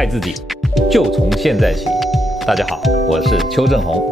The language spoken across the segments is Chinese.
爱自己，就从现在起。大家好，我是邱正红。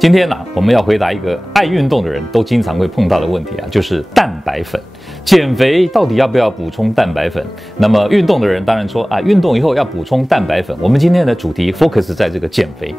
今天呢，我们要回答一个爱运动的人都经常会碰到的问题啊，就是蛋白粉。减肥到底要不要补充蛋白粉？那么运动的人当然说啊，运动以后要补充蛋白粉。我们今天的主题 focus 在这个减肥。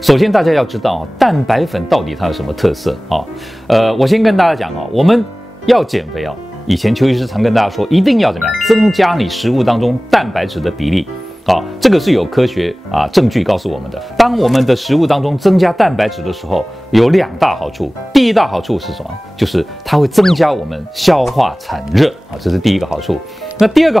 首先，大家要知道啊，蛋白粉到底它有什么特色啊？呃，我先跟大家讲啊，我们要减肥啊，以前邱医师常跟大家说，一定要怎么样，增加你食物当中蛋白质的比例。好，这个是有科学啊证据告诉我们的。当我们的食物当中增加蛋白质的时候，有两大好处。第一大好处是什么？就是它会增加我们消化产热啊，这是第一个好处。那第二个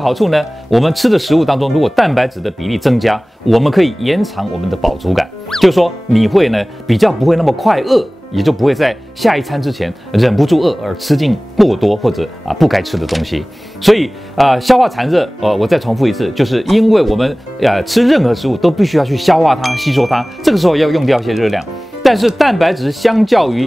好处呢？我们吃的食物当中，如果蛋白质的比例增加，我们可以延长我们的饱足感，就是说你会呢比较不会那么快饿。也就不会在下一餐之前忍不住饿而吃进过多或者啊不该吃的东西，所以啊消化残热，呃我再重复一次，就是因为我们呃吃任何食物都必须要去消化它、吸收它，这个时候要用掉一些热量。但是蛋白质相较于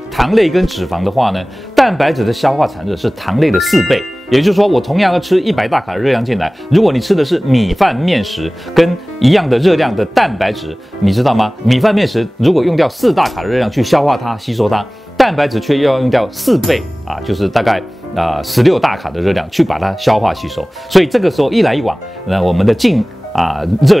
糖类跟脂肪的话呢，蛋白质的消化产热是糖类的四倍。也就是说，我同样要吃一百大卡的热量进来，如果你吃的是米饭面食跟一样的热量的蛋白质，你知道吗？米饭面食如果用掉四大卡的热量去消化它、吸收它，蛋白质却要用掉四倍啊，就是大概啊十六大卡的热量去把它消化吸收。所以这个时候一来一往，那我们的进啊热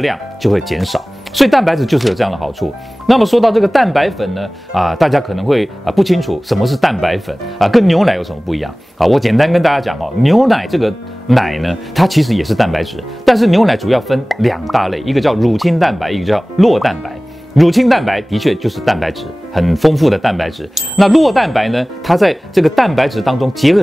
量就会减少。所以蛋白质就是有这样的好处。那么说到这个蛋白粉呢，啊，大家可能会啊不清楚什么是蛋白粉啊，跟牛奶有什么不一样？啊，我简单跟大家讲哦，牛奶这个奶呢，它其实也是蛋白质，但是牛奶主要分两大类，一个叫乳清蛋白，一个叫酪蛋白。乳清蛋白的确就是蛋白质，很丰富的蛋白质。那酪蛋白呢？它在这个蛋白质当中结合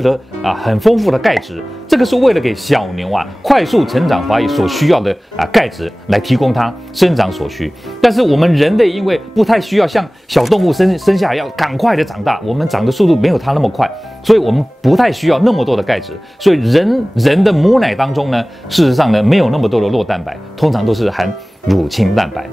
了啊很丰富的钙质，这个是为了给小牛啊快速成长发育所需要的啊钙质来提供它生长所需。但是我们人类因为不太需要像小动物生生下来要赶快的长大，我们长的速度没有它那么快，所以我们不太需要那么多的钙质。所以人人的母奶当中呢，事实上呢没有那么多的酪蛋白，通常都是含乳清蛋白。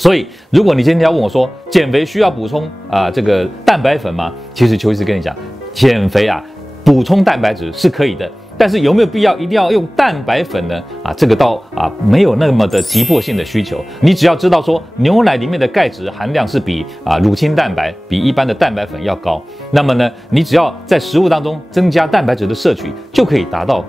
所以，如果你今天要问我说，减肥需要补充啊、这个蛋白粉吗？其实邱医师跟你讲，减肥啊，补充蛋白质是可以的。但是有没有必要一定要用蛋白粉呢？啊，这个倒啊没有那么的急迫性的需求。你只要知道说牛奶里面的钙质含量是比啊乳清蛋白比一般的蛋白粉要高，那么呢，你只要在食物当中增加蛋白质的摄取，就可以达到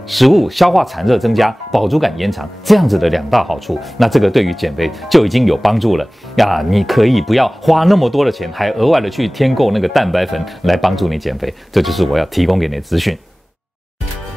食物消化产热增加、饱足感延长这样子的两大好处。那这个对于减肥就已经有帮助了呀！你可以不要花那么多的钱，还额外的去添购那个蛋白粉来帮助你减肥。这就是我要提供给你的资讯。